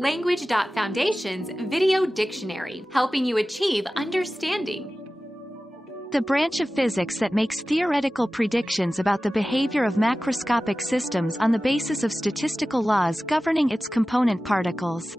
Language.Foundation's Video Dictionary, helping you achieve understanding. The branch of physics that makes theoretical predictions about the behavior of macroscopic systems on the basis of statistical laws governing its component particles.